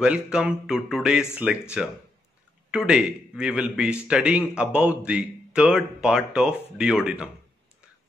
Welcome to today's lecture. Today we will be studying about the third part of duodenum.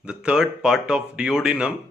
The third part of duodenum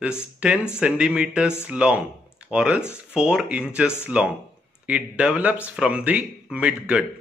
is 10 centimeters long or else 4 inches long. It develops from the midgut.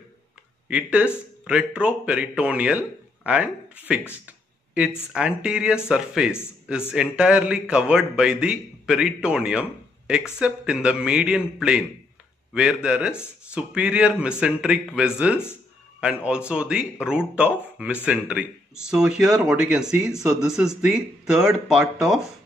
It is retroperitoneal and fixed. Its anterior surface is entirely covered by the peritoneum except in the median plane where there is superior mesenteric vessels and also the root of mesentery. So here what you can see, so this is the third part of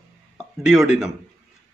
duodenum.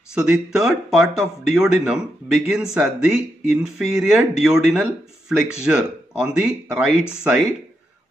So the third part of duodenum begins at the inferior duodenal flexure on the right side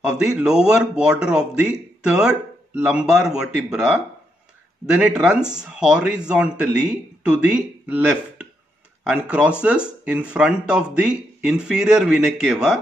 of the lower border of the third lumbar vertebra. Then it runs horizontally to the left and crosses in front of the inferior vena cava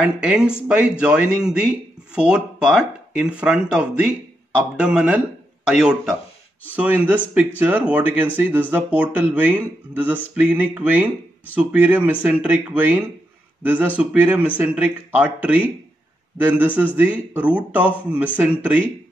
and ends by joining the fourth part in front of the abdominal aorta. So in this picture what you can see this is the portal vein, this is a splenic vein, superior mesenteric vein, this is a superior mesenteric artery, then this is the root of mesentery,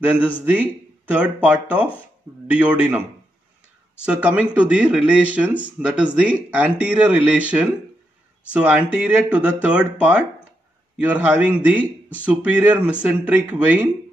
then this is the third part of duodenum. So coming to the relations, that is the anterior relation. So anterior to the third part, you are having the superior mesenteric vein,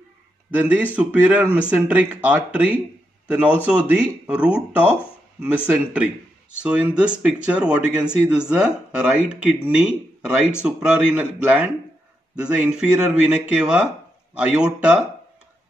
then the superior mesenteric artery, then also the root of mesentery. So in this picture, what you can see, this is the right kidney, right suprarenal gland, this is the inferior vena cava, aorta,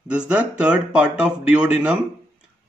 this is the third part of duodenum,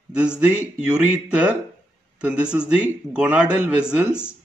this is the ureter. Then this is the gonadal vessels.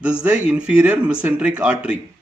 This is the inferior mesenteric artery.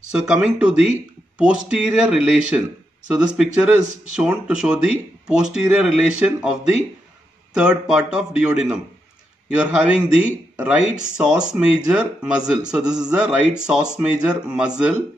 So coming to the posterior relation. So this picture is shown to show the posterior relation of the third part of duodenum. You are having the right psoas major muscle. So this is the right psoas major muscle.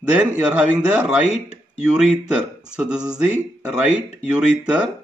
Then you are having the right ureter. So this is the right ureter.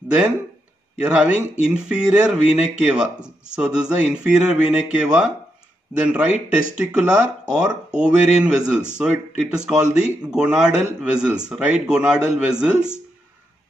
Then you're having inferior vena cava. So this is the inferior vena cava. Then right testicular or ovarian vessels. So it, it is called the gonadal vessels. Right gonadal vessels.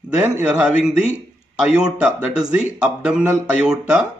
Then you're having the aorta. That is the abdominal aorta.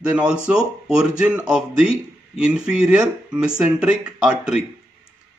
Then also origin of the inferior mesenteric artery.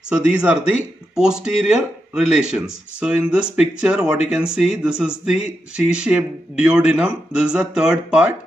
So these are the posterior relations. So in this picture what you can see this is the C-shaped duodenum. This is the third part.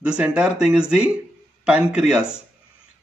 This entire thing is the pancreas.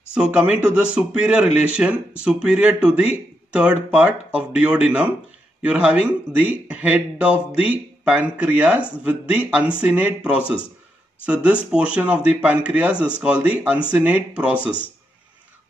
So coming to the superior relation superior to the third part of duodenum you're having the head of the pancreas with the uncinate process. So this portion of the pancreas is called the uncinate process.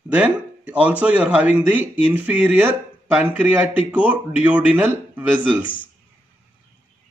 Then also you're having the inferior pancreatico-duodenal vessels.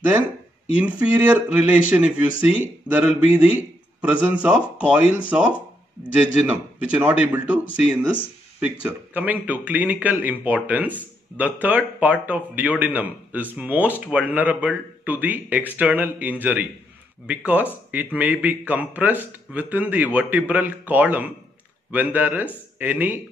Then inferior relation if you see there will be the presence of coils of jejunum which you're not able to see in this picture. Coming to clinical importance, the third part of duodenum is most vulnerable to the external injury because it may be compressed within the vertebral column when there is any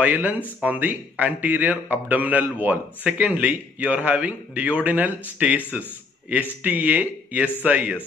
violence on the anterior abdominal wall. Secondly, you are having duodenal stasis, STA-SIS.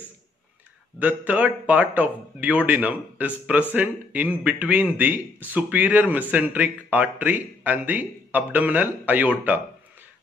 The third part of duodenum is present in between the superior mesenteric artery and the abdominal aorta.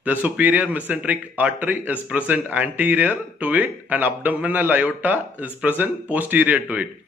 The superior mesenteric artery is present anterior to it and abdominal aorta is present posterior to it.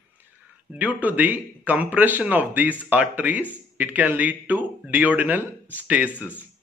Due to the compression of these arteries, it can lead to duodenal stasis.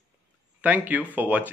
Thank you for watching.